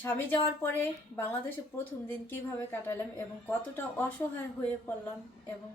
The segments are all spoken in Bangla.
স্বামী যাওয়ার পরে বাংলাদেশে প্রথম দিন কীভাবে কাটালাম এবং কতটা অসহায় হয়ে পড়লাম এবং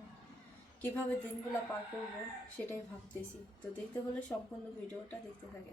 কীভাবে দিনগুলো পার করব সেটাই ভাবতেছি। তো দেখতে হলে সম্পূর্ণ ভিডিওটা দেখতে থাকে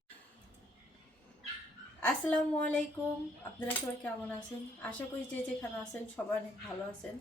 আসসালামু আলাইকুম, আপনারা সবাই কেমন আছেন? আশা করি যে যেখানে আছেন সবাই অনেক ভালো আছেন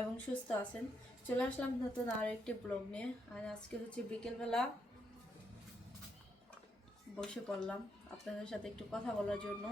এবং সুস্থ আছেন। চলে আসলাম নতুন আরও একটি ব্লগ নিয়ে। আর আজকে হচ্ছে বিকেলবেলা বসে পড়লাম আপনাদের সাথে একটু কথা বলার জন্য।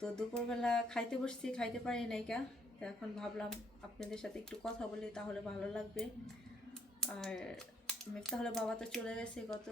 তো দুপুরবেলা খাইতে বসছি, খাইতে পারি নাই কা। তো এখন ভাবলাম আপনাদের সাথে একটু কথা বলি, তাহলে ভালো লাগবে। আর তাহলে বাবা তো চলে গেছে গত,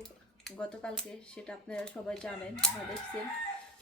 গতকালকে, সেটা আপনারা সবাই জানেন, বা দেখছেন।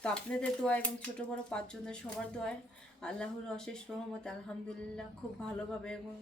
তো আপনাদের দোয়া এবং ছোট বড় পাঁচজনের সবার দোয়ায় আল্লাহর অশেষ রহমতে আলহামদুলিল্লাহ খুব ভালোভাবে এবং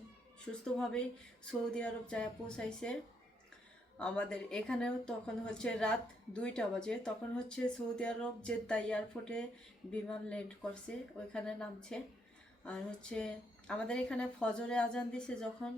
সুস্থভাবেই সৌদি আরব যায় পৌঁছাইছে। আমাদের এখানেও তখন হচ্ছে রাত দুইটা বাজে। তখন হচ্ছে সৌদি আরব জেদ্দা এয়ারপোর্টে বিমান ল্যান্ড করছে, ওইখানে নামছে। আর হচ্ছে আমাদের এখানে ফজরে আজান দিছে যখন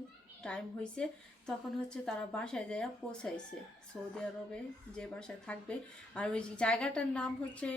টাইম হয়েছে তখন হচ্ছে তারা বাসায় যায় পৌঁছাইছে। সৌদি আরবে যে বাসায় থাকবে। আর ওই জায়গাটার নাম হচ্ছে,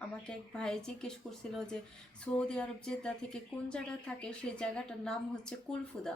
আমাকে এক ভাই জিজ্ঞেস করছিল যে সৌদি আরব জেদ্দা থেকে কোন জায়গায় থাকে? সেই জায়গাটার নাম হচ্ছে কুলফুদা।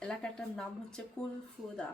এলাকাটার নাম হচ্ছে কুলফুদা।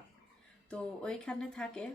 তো ওইখানে থাকে।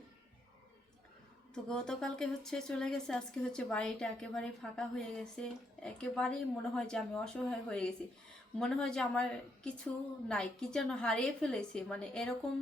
তো গতকালকে হচ্ছে চলে গেছে, আজকে হচ্ছে বাড়িটা একেবারে ফাঁকা হয়ে গেছে। একেবারেই মনে হয় যে আমি অসহায় হয়ে গেছি। মনে হয় যে আমার কিছু নাই, কি যেন হারিয়ে ফেলেছি মানে এরকম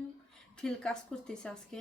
ফিল কাজ করতেছে আজকে।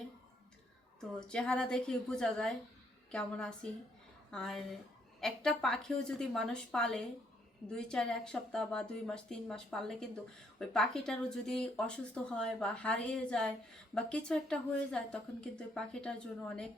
তো চেহারা দেখে বোঝা যায় কেমন আছি। আর একটা পাখিও যদি মানুষ পালে দুই চার এক সপ্তাহ বা দুই মাস, তিন মাস পারলে কিন্তু ওই পাখিটারও যদি অসুস্থ হয় বা হারিয়ে যায় বা কিছু একটা হয়ে যায়, তখন কিন্তু ওই পাখিটার জন্য অনেক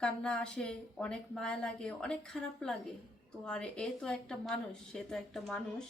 কান্না আসে, অনেক মায়া লাগে, অনেক খারাপ লাগে। তো আর এ তো একটা মানুষ, সে তো একটা মানুষ।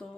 তো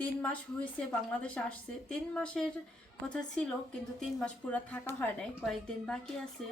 তিন মাস হয়েছে, বাংলাদেশে আসছে। তিন মাসের কথা ছিল, কিন্তু তিন মাস পুরো থাকা হয় নাই। কয়েকদিন বাকি আছে,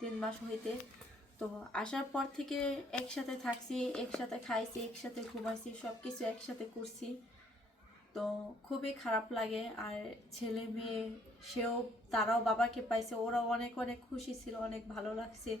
তিন মাস হইতে। তো আসার পর থেকে একসাথে থাকছি, একসাথে খাইছি, একসাথে ঘুমাইছি সব কিছু একসাথে করছি। তো খুবই খারাপ লাগে আর ছেলে মেয়ে, সেও, তারাও বাবাকে পাইছে, ওরাও অনেক অনেক খুশি ছিল, অনেক ভালো লাগছে।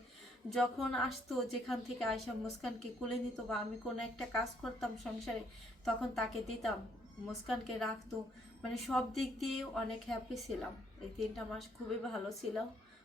যখন আসতো যেখান থেকে আয়সা মুস্কানকে কুলে নিত বা আমি কোনো একটা কাজ করতাম সংসারে, তখন তাকে দিতাম, মুস্কানকে রাখতো। মানে সব দিক দিয়ে অনেক হ্যাপি ছিলাম। এই তিনটা মাস খুবই ভালো ছিল,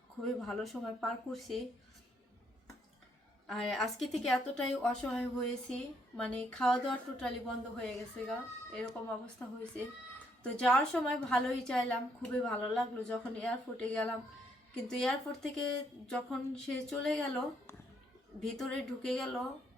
খুবই ভালো সময় পার করছি। আর আজকে থেকে এতটাই অসহায় হয়েছি মানে খাওয়া দাওয়া টোটালি বন্ধ হয়ে গেছে গা, এরকম অবস্থা হয়েছে। তো যাওয়ার সময় ভালোই চাইলাম, খুবই ভালো লাগল যখন এয়ারপোর্টে গেলাম। কিন্তু এয়ারপোর্ট থেকে যখন সে চলে গেল, ভিতরে ঢুকে গেল,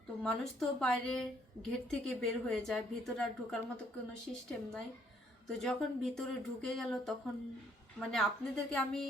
তো মানুষ তো বাইরে গেট থেকে বের হয়ে যায়, ভিতরে আর ঢোকার মতো কোনো সিস্টেম নাই। তো যখন ভিতরে ঢুকে গেল তখন মানে আপনাদেরকে আমি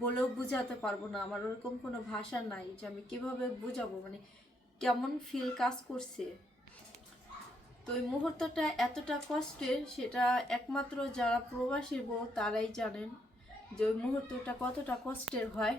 বলেও বোঝাতে পারব না। আমার ওরকম কোনো ভাষা নাই যে আমি কীভাবে বুঝাবো? মানে কেমন ফিল কাজ করছে? তো ওই মুহূর্তটা এতটা কষ্টের সেটা একমাত্র যারা প্রবাসী বউ তারাই জানেন যে ওই মুহূর্তটা কতটা কষ্টের হয়।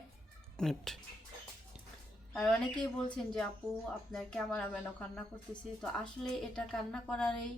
আর অনেকেই বলছেন যে আপু আপনার ক্যামেরাম্যানও কান্না করতেছে। তো আসলে এটা কান্না করার এই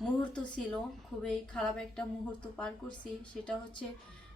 মুহূর্ত ছিল। খুবই খারাপ একটা মুহূর্ত পার করছি। সেটা হচ্ছে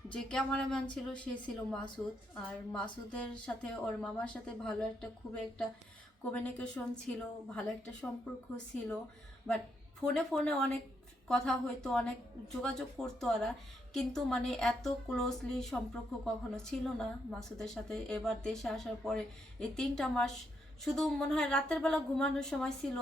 যে ক্যামেরাম্যান ছিল, সে ছিল মাসুদ। আর মাসুদের সাথে, ওর মামার সাথে ভালো একটা, খুব একটা কমিউনিকেশন ছিল, ভালো একটা সম্পর্ক ছিল। বাট ফোনে ফোনে অনেক কথা হয়তো অনেক যোগাযোগ করতো ওরা। কিন্তু মানে এত ক্লোজলি সম্পর্ক কখনো ছিল না মাসুদের সাথে। এবার দেশে আসার পরে এই তিনটা মাস শুধু মনে হয় রাতের বেলা ঘুমানোর সময় ছিল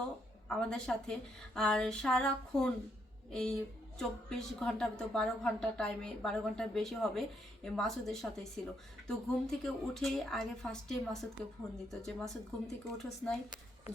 আমাদের সাথে। আর সারাক্ষণ এই চব্বিশ ঘণ্টা তো বারো ঘণ্টা টাইমে বারো ঘণ্টার বেশি হবে এই মাসুদের সাথে ছিল। তো ঘুম থেকে উঠেই আগে ফার্স্টে মাসুদকে ফোন দিত যে, মাসুদ, ঘুম থেকে উঠোস নাই,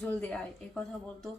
জলদি আয়। এ কথা বলতো।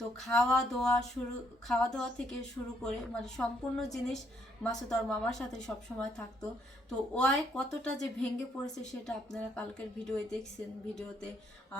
তো খাওয়া দাওয়া শুরু খাওয়া দাওয়া থেকে শুরু করে মানে সম্পূর্ণ জিনিস মাসুদ আর মামার সাথে সব সময় থাকতো। তো ওয়াই কতটা যে ভেঙে পড়েছে সেটা আপনারা কালকের ভিডিওয়ে দেখছেন ভিডিওতে।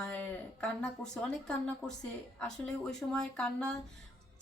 আর কান্না করছে, অনেক কান্না করছে। আসলে ওই সময় কান্না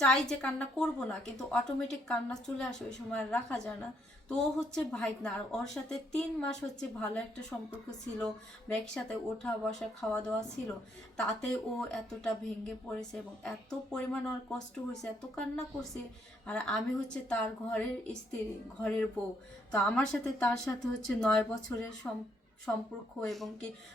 চাই যে কান্না করব না, কিন্তু অটোমেটিক কান্না চলে আসে, ওই সময় রাখা যায় না। তো ও হচ্ছে ভাইকনা আর ওর সাথে তিন মাস হচ্ছে ভালো একটা সম্পর্ক ছিল একসাথে ওঠা বসা খাওয়া দাওয়া ছিল। তাতে ও এতটা ভেঙে পড়েছে এবং এত পরিমাণ ওর কষ্ট হয়েছে, এত কান্না করছে। আর আমি হচ্ছে তার ঘরের স্ত্রী, ঘরের বউ। তো আমার সাথে তার সাথে হচ্ছে নয় বছরের সম- সম্পর্ক এবং কি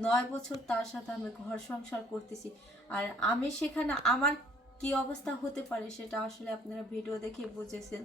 নয় বছর তার সাথে আমি ঘর সংসার করতেছি। আর আমি সেখানে আমার কি অবস্থা হতে পারে সেটা আসলে আপনারা ভিডিও দেখে বুঝেছেন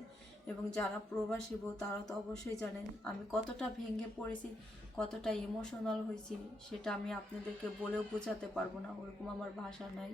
এবং যারা প্রবাসী বউ, তারা তো অবশ্যই জানেন আমি কতটা ভেঙে পড়েছি, কতটা ইমোশনাল হয়েছি, সেটা আমি আপনাদেরকে বলেও বোঝাতে পারব না, ওরকম আমার ভাষা নাই।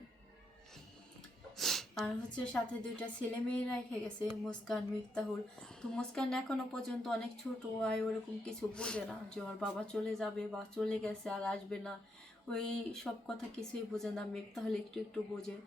আর হচ্ছে সাথে দুইটা ছেলে মেয়ে রেখে গেছে, মুস্কান, মিফতাহুল। তো মুস্কান এখনও পর্যন্ত অনেক ছোট হয় ওরকম কিছু বোঝে না যে ওর বাবা চলে যাবে বা চলে গেছে আর আসবে না। ওই সব কথা কিছুই বোঝে না, মিফতাহুল একটু একটু বোঝে।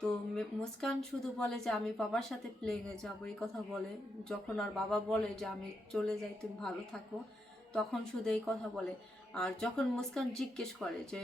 তো মুস্কান শুধু বলে যে আমি বাবার সাথে প্লেনে যাব, এই কথা বলে। যখন আর বাবা বলে যে আমি চলে যাই, তুমি ভালো থাকো, তখন শুধু এই কথা বলে। আর যখন মুস্কান জিজ্ঞেস করে যে,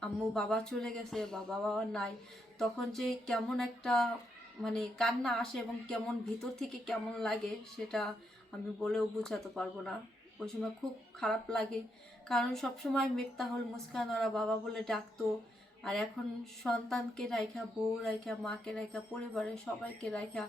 আম্মু, বাবা চলে গেছে বা বাবা নাই? তখন যে কেমন একটা মানে কান্না আসে এবং কেমন ভিতর থেকে কেমন লাগে, সেটা আমি বলেও বোঝাতে পারব না। ওই সময় খুব খারাপ লাগে। কারণ সবসময় মিফতাহুল মুস্কান, ওরা বাবা বলে ডাকতো। আর এখন সন্তানকে রাইখা, বউ রাইখা, মাকে রাইখা, পরিবারের সবাইকে রাইখা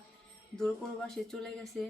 দূরপ্রবাসে চলে গেছে।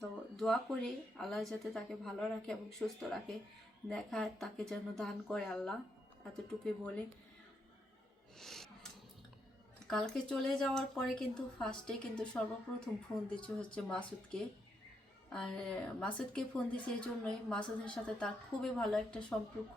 তো দোয়া করি আল্লাহ যাতে তাকে ভালো রাখে এবং সুস্থ রাখে। দেখায় তাকে যেন দান করে আল্লাহ, এতটুকুই বলি। কালকে চলে যাওয়ার পরে কিন্তু ফার্স্টে কিন্তু সর্বপ্রথম ফোন দিচ্ছে হচ্ছে মাসুদকে। আর মাসুদকে ফোন দিছে এই জন্যই। মাসুদের সাথে তার খুবই ভালো একটা সম্পর্ক।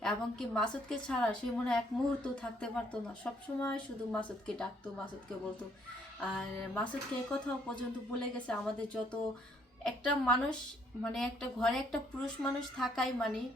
এবং কি মাসুদকে ছাড়া সে মনে এক মুহূর্ত থাকতে পারতো না। সবসময় শুধু মাসুদকে ডাকতো, মাসুদকে বলতো। আর মাসুদকে একথাও পর্যন্ত বলে গেছে, আমাদের যত একটা মানুষ মানে একটা ঘরে একটা পুরুষ মানুষ থাকাই মানে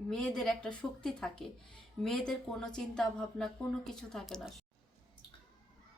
মেয়েদের একটা শক্তি থাকে। মেয়েদের কোনো চিন্তা ভাবনা, কোনো কিছু থাকে না।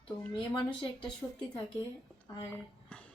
তো মেয়ে মানুষের একটা শক্তি থাকে আর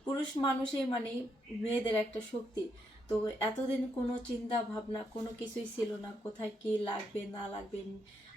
পুরুষ মানুষই মানে মেয়েদের একটা শক্তি। তো এতদিন কোনো চিন্তা ভাবনা, কোনো কিছুই ছিল না, কোথায় কি লাগবে, না লাগবে,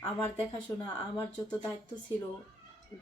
আমার দেখাশোনা, আমার যত দায়িত্ব ছিল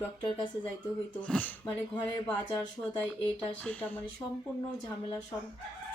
ডক্টর কাছে যাইতে হইতো। মানে ঘরের বাজার, সদাই এটা, সেটা মানে সম্পূর্ণ ঝামেলা, সব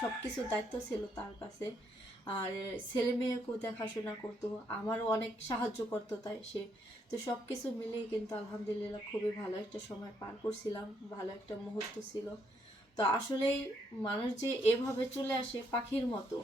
সব কিছুর দায়িত্ব ছিল তার কাছে। আর ছেলে মেয়েকেও দেখাশোনা করতো, আমারও অনেক সাহায্য করতো তাই সে। তো সব কিছু মিলিয়ে কিন্তু আলহামদুলিল্লাহ খুবই ভালো একটা সময় পার করছিলাম, ভালো একটা মুহূর্ত ছিল। তো আসলেই মানুষ যে এভাবে চলে আসে পাখির মতো,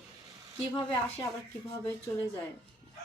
কীভাবে আসে, আবার কীভাবে চলে যায়?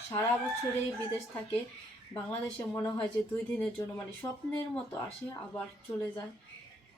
সারা বছরেই বিদেশ থাকে, বাংলাদেশে মনে হয় যে দুই দিনের জন্য মানে স্বপ্নের মতো আসে, আবার চলে যায়।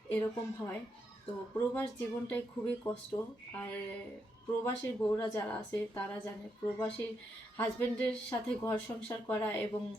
এরকম হয়। তো প্রবাস জীবনটাই খুবই কষ্ট। আর প্রবাসীর বউরা যারা আছে, তারা জানে প্রবাসীর হাজবেন্ডের সাথে ঘর সংসার করা এবং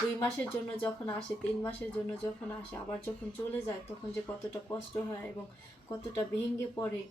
দুই মাসের জন্য যখন আসে, তিন মাসের জন্য যখন আসে, আবার যখন চলে যায়, তখন যে কতটা কষ্ট হয় এবং কতটা ভেঙে পড়ে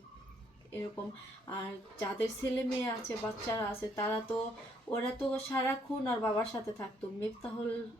এরকম। আর যাদের ছেলে মেয়ে আছে, বাচ্চারা আছে, তারা তো, ওরা তো সারাক্ষণ আর বাবার সাথে থাকতো। মিফতাহুল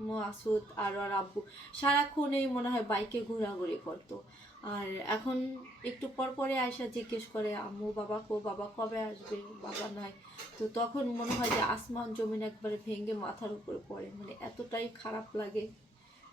মাসুদ আর আর আব্বু সারাক্ষণ এই মনে হয় বাইকে ঘোরাঘুরি করতো। আর এখন একটু পর পরে আয়সা জিজ্ঞেস করে, আম্মু, বাবা কো, বাবা কবে আসবে? বাবা নাই। তো তখন মনে হয় যে আসমান জমিন একবারে ভেঙে মাথার উপরে পড়ে। মানে এতটাই খারাপ লাগে,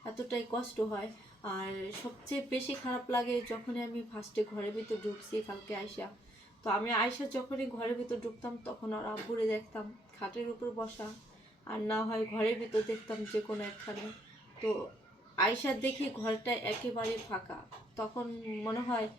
এতটাই কষ্ট হয়। আর সবচেয়ে বেশি খারাপ লাগে যখনই আমি ফার্স্টে ঘরের ভিতর ঢুকছি কালকে আয়সা তো আমি আয়সা যখনই ঘরের ভিতর ঢুকতাম তখন আর আব্বুরে দেখতাম খাটের উপর বসা। আর না হয় ঘরের ভিতর দেখতাম যে কোনো একখানে। তো আয়সার দেখি ঘরটা একেবারে ফাঁকা। তখন মনে হয়,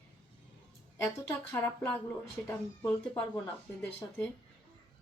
এতটা খারাপ লাগল, সেটা আমি বলতে পারব না আপনাদের সাথে।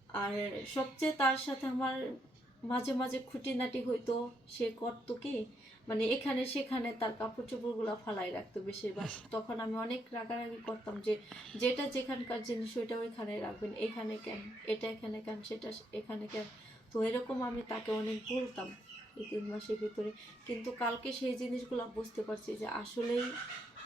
আর সবচেয়ে তার সাথে আমার মাঝে মাঝে খুঁটিনাটি হইতো, সে করতো কি? মানে এখানে সেখানে তার কাপড় চোপড়গুলো ফালাই রাখতো বেশিরভাগ। তখন আমি অনেক রাগারাগি করতাম যে, যেটা যেখানকার জিনিস, ওইটা ওইখানে রাখবেন। এখানে কেন? এটা এখানে কেন? সেটা এখানে কেন? তো এরকম আমি তাকে অনেক বলতাম। এই তিন মাসের ভিতরে। কিন্তু কালকে সেই জিনিসগুলো বুঝতে পারছি যে আসলেই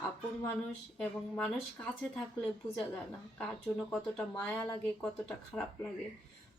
আপন মানুষ এবং মানুষ কাছে থাকলে বোঝা যায় না কার জন্য কতটা মায়া লাগে, কতটা খারাপ লাগে।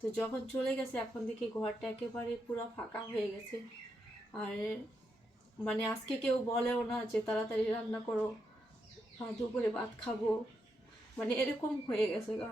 তো যখন চলে গেছে, এখন দেখি ঘরটা একেবারে পুরো ফাঁকা হয়ে গেছে। আর মানে আজকে কেউ বলেও না যে তাড়াতাড়ি রান্না করো, বা দুপুরে ভাত খাব। মানে এরকম হয়ে গেছে গা।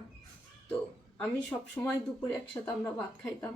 তো আমি সব সময় দুপুরে একসাথে আমরা ভাত খাইতাম।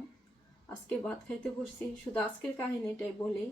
আজকে ভাত খাইতে বসছি। শুধু আজকের কাহিনীটাই বলি।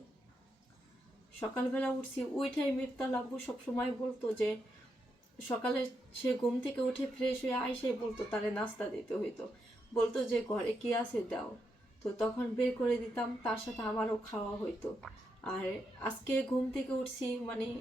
সকালবেলা উঠছি উইঠাই মিফতাল আব্বু সবসময় বলতো যে, সকালে সে ঘুম থেকে উঠে ফ্রেশ হয়ে আইসে বলতো তারে নাস্তা দিতে হইতো। বলতো যে, ঘরে কি আছে দাও? তো তখন বের করে দিতাম, তার সাথে আমারও খাওয়া হইতো। আর আজকে ঘুম থেকে উঠছি মানে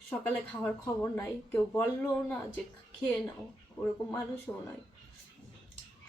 সকালে খাওয়ার খবর নাই। কেউ বললেও না যে, খেয়ে নাও। ওরকম মানুষও নাই।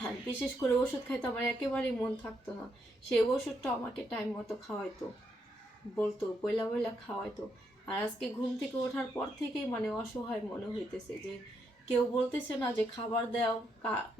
আর বিশেষ করে ওষুধ খাইতে আমার একেবারেই মন থাকতো না। সেই ওষুধটা আমাকে টাইম মতো খাওয়াইতো, বলতো, বইলা বইলা খাওয়াইতো। আর আজকে ঘুম থেকে ওঠার পর থেকেই মানে অসহায় মনে হইতেছে যে, কেউ বলতেছে না যে, খাবার দাও।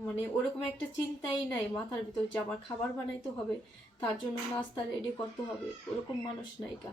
মানে ওরকম একটা চিন্তাই নাই, মাথার ভিতর যে, আমার খাবার বানাইতে হবে, তার জন্য নাস্তা রেডি করতে হবে। ওরকম মানুষ নাইকা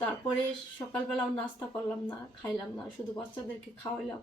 তারপরে সকালবেলাও নাস্তা করলাম না, খাইলাম না, শুধু বাচ্চাদেরকে খাওয়াইলাম।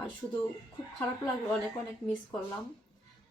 আর শুধু খুব খারাপ লাগল, অনেক অনেক মিস করলাম।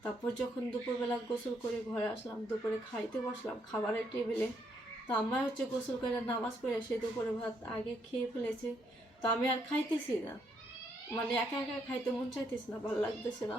তারপর যখন দুপুরবেলা গোসল করে ঘরে আসলাম, দুপুরে খাইতে বসলাম, খাবারের টেবিলে। তো আমার হচ্ছে গোসল করে নামাজ পড়ে সে দুপুরে ভাত আগে খেয়ে ফেলেছে। তো আমি আর খাইতেছি না। মানে একা একা খাইতে মন চাইতেছে না, ভালো লাগতেছে না।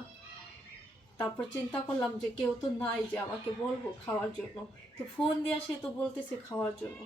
তারপর চিন্তা করলাম যে কেউ তো নাই যে আমাকে বলব খাওয়ার জন্য। তো ফোন দিয়ে সে তো বলতেছে খাওয়ার জন্য।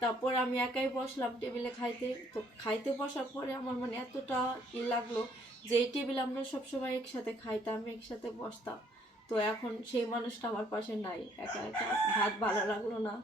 তারপর আমি একাই বসলাম টেবিলে খাইতে। তো খাইতে বসার পরে আমার মানে এতটা ই লাগল যে টেবিল আমরা সবসময় একসাথে খাইতাম, একসাথে বসতাম। তো এখন সেই মানুষটা আমার পাশে নাই। একা একা ভাত ভালো লাগল না।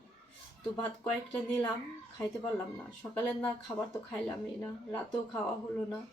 তো ভাত কয়েকটা নিলাম, খাইতে পারলাম না। সকালের না খাবার তো খাইলামই না, রাতেও খাওয়া হলো না।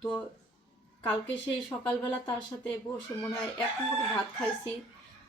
তো কালকে সেই সকালবেলা তার সাথে বসে মনে হয় এক মুঠ ভাত খাইছি।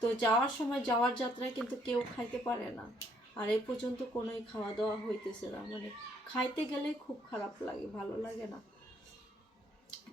তো যাওয়ার সময় যাওয়ার যাত্রায় কিন্তু কেউ খাইতে পারে না। আর এই পর্যন্ত কোনোই খাওয়া দাওয়া হইতেছে না। মানে খাইতে গেলে খুব খারাপ লাগে, ভালো লাগে না।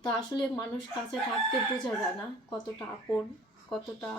তো আসলে মানুষ কাছে থাকতে বোঝা যায় না কতটা আপন, কতটা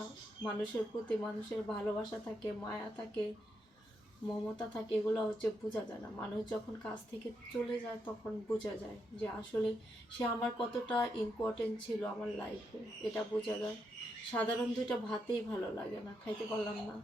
মানুষের প্রতি মানুষের ভালোবাসা থাকে, মায়া থাকে, মমতা থাকে, এগুলো হচ্ছে বোঝা যায় না। মানুষ যখন কাজ থেকে চলে যায় তখন বোঝা যায় যে আসলে সে আমার কতটা ইম্পর্টেন্ট ছিল আমার লাইফে এটা বোঝা যায়। সাধারণ দুইটা ভাতেই ভালো লাগে না, খাইতে পারলাম না।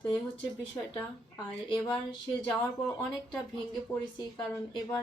তো এই হচ্ছে বিষয়টা। আর এবার সে যাওয়ার পর অনেকটা ভেঙে পড়েছি, কারণ এবার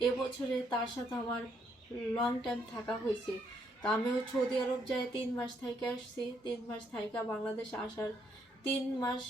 এবছরে তার সাথে আমার লং টাইম থাকা হয়েছে। তা আমিও সৌদি আরব যাই তিন মাস থেকে আসছি। তিন মাস থাইকা বাংলাদেশে আসার তিন মাস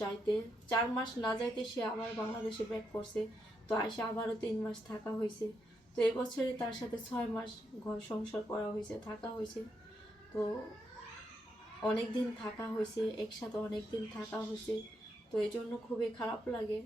যাইতে, চার মাস না যাইতে সে আবার বাংলাদেশে ব্যাক করছে। তো আসে আবারও তিন মাস থাকা হয়েছে। তো এবছরে তার সাথে ছয় মাস ঘর সংসার করা হয়েছে, থাকা হয়েছে। তো অনেক দিন থাকা হয়েছে, একসাথে অনেক দিন থাকা হয়েছে। তো এই জন্য খুবই খারাপ লাগে,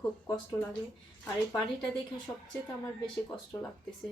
খুব কষ্ট লাগে। আর এই পানিটা দেখে সবচেয়ে আমার বেশি কষ্ট লাগতেছে।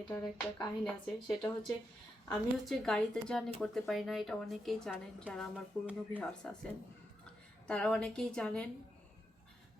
এটার একটা কাহিনী আছে। সেটা হচ্ছে, আমি হচ্ছে গাড়িতে জার্নি করতে পারি না, এটা অনেকেই জানেন যারা আমার পুরনো ভিউয়ার্স আছেন। তারা অনেকেই জানেন।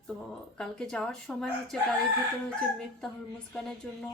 তো কালকে যাওয়ার সময় হচ্ছে গাড়ির ভিতরে হচ্ছে মেফতাহুল মুস্কানের জন্য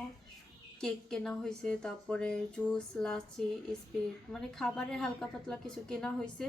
কেক কেনা হয়েছে, তারপরে জুস লাচি স্পিরিট মানে খাবারের হালকা পাতলা কিছু কেনা হয়েছে।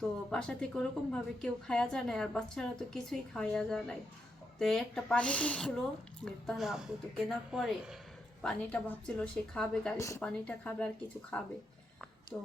তো বাসা থেকে ওরকমভাবে কেউ খাওয়া যায় না আর বাচ্চারা তো কিছুই খাওয়া যায় নাই। তো একটা পানি কিনছিল মেফতাহুল আব্বু তো কেনার পরে পানিটা ভাবছিল সে খাবে, গাড়িতে পানিটা খাবে আর কিছু খাবে। তো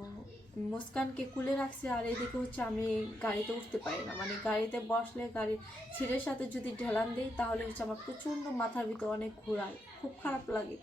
মুস্কানকে কুলে রাখছে আর এদিকে হচ্ছে আমি গাড়িতে উঠতে পারি না। মানে গাড়িতে বসলে গাড়ি ছিঁড়ের সাথে যদি ঢেলান দিই, তাহলে হচ্ছে আমার প্রচণ্ড মাথার ভিতর অনেক ঘোরায় খুব খারাপ লাগে।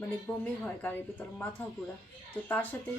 মানে বমি হয় গাড়ির ভিতরে, মাথা ঘোরা। তো তার সাথে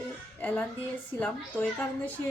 এলান দিয়েছিলাম। তো এই কারণে সে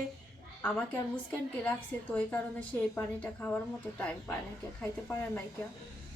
আমাকে আর মুস্কানকে রাখছে। তো এই কারণে সে এই পানিটা খাওয়ার মতো টাইম পায় না। কে খাইতে পারে না কে।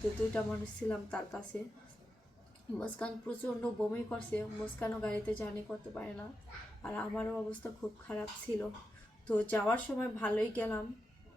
তো দুইটা মানুষ ছিলাম তার কাছে। মুস্কান প্রচণ্ড বমি করছে। মুস্কানও গাড়িতে জার্নি করতে পারে না। আর আমারও অবস্থা খুব খারাপ ছিল। তো যাওয়ার সময় ভালোই গেলাম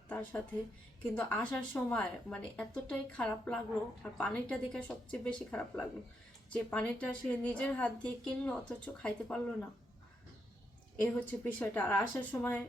তার সাথে। কিন্তু আসার সময় মানে এতটাই খারাপ লাগল। আর পানিটা দেখে সবচেয়ে বেশি খারাপ লাগল যে পানিটা সে নিজের হাত দিয়ে কিনলো, অথচ খাইতে পারল না। এই হচ্ছে বিষয়টা। আর আসার সময়,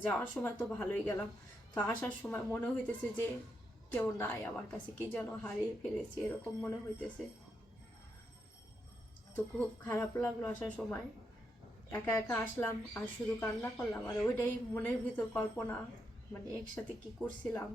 যাওয়ার সময় তো ভালোই গেলাম। তো আসার সময় মনে হইতেছে যে কেউ নাই আমার কাছে। কি যেন হারিয়ে ফেলেছে, এরকম মনে হইতেছে। তো খুব খারাপ লাগল আসার সময়। একা একা আসলাম, আর শুধু কান্না করলাম, আর ওইটাই মনের ভিতর কল্পনা মানে একসাথে কি করছিলাম,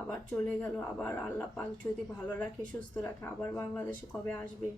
আবার চলে গেল, আবার আল্লাহ পাক যদি ভালো রাখে, সুস্থ রাখে, আবার বাংলাদেশে কবে আসবে?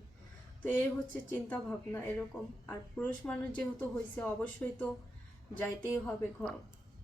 তো এই হচ্ছে চিন্তা ভাবনা এরকম। আর পুরুষ মানুষ যেহেতু হয়েছে অবশ্যই তো যাইতেই হবে ঘর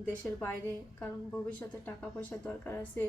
দেশের বাইরে, কারণ ভবিষ্যতে টাকা পয়সার দরকার আছে।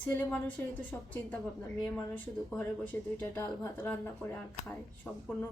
ছেলে মানুষেরই তো সব চিন্তা ভাবনা মেয়ে মানুষ শুধু ঘরে বসে দুইটা ডাল ভাত রান্না করে আর খায়। সম্পূর্ণ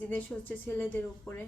জিনিস হচ্ছে ছেলেদের উপরে।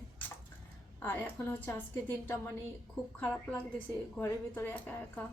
আর এখন হচ্ছে আজকে দিনটা মানে খুব খারাপ লাগতেছে, ঘরের ভিতরে একা একা।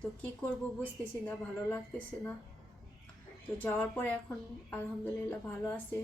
তো কি করব বুঝতেছি না, ভালো লাগতেছে না। তো যাওয়ার পরে এখন আলহামদুলিল্লাহ ভালো আছে।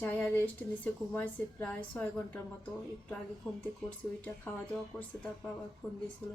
যাইয়া রেস্ট নিচে ঘুমাইছে প্রায় ছয় ঘণ্টার মতো। একটু আগে ঘুম থেকে করছে ওইটা খাওয়া দাওয়া করছে, তারপর আবার ফোন দিয়েছিল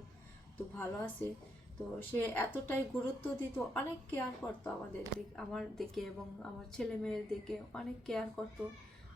তো ভালো আছে। তো সে এতটাই গুরুত্ব দিত, অনেক কেয়ার করতো আমাদের দিক, আমার দিকে এবং আমার ছেলে মেয়ের দিকে অনেক কেয়ার করতো।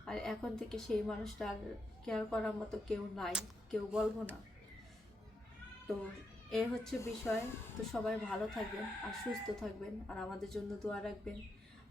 আর এখন থেকে সেই মানুষটার কেয়ার করার মতো কেউ নাই, কেউ বলব না। তো এ হচ্ছে বিষয়, তো সবাই ভালো থাকবেন আর সুস্থ থাকবেন আর আমাদের জন্য দোয়া রাখবেন।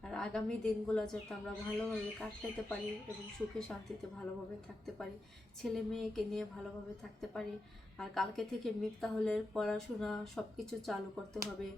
আর আগামী দিনগুলো যাতে আমরা ভালোভাবে কাটাতে পারি এবং সুখে শান্তিতে ভালোভাবে থাকতে পারি, ছেলে মেয়েকে নিয়ে ভালোভাবে থাকতে পারি। আর কালকে থেকে মিফতাহলের পড়াশোনা সব কিছু চালু করতে হবে।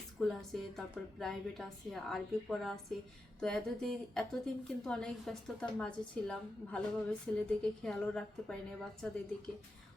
স্কুল আছে, তারপর প্রাইভেট আছে, আরবি পড়া আছে। তো এতদিন এতদিন কিন্তু অনেক ব্যস্ততার মাঝে ছিলাম। ভালোভাবে ছেলেদেরকে খেয়ালও রাখতে পারি না বাচ্চাদের দিকে।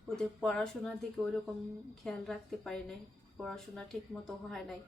ওদের পড়াশোনার দিকে ওইরকম খেয়াল রাখতে পারি নাই। পড়াশোনা ঠিক মতো হয় নাই।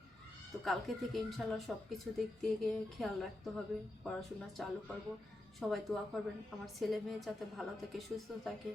তো কালকে থেকে ইনশাল্লাহ সব কিছু দিক থেকে খেয়াল রাখতে হবে। পড়াশোনা চালু করব। সবাই দোয়া করবেন। আমার ছেলে মেয়ে যাতে ভালো থাকে, সুস্থ থাকে।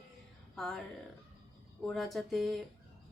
আর ওরা যাতে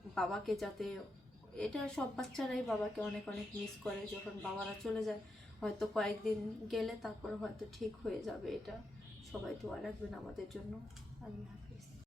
বাবাকে যাতে, এটা সব বাচ্চারাই বাবাকে অনেক অনেক মিস করে। যখন বাবারা চলে যায়, হয়তো কয়েকদিন গেলে তারপর হয়তো ঠিক হয়ে যাবে এটা। সবাই দোয়া রাখবেন আমাদের জন্য। আল্লাহ।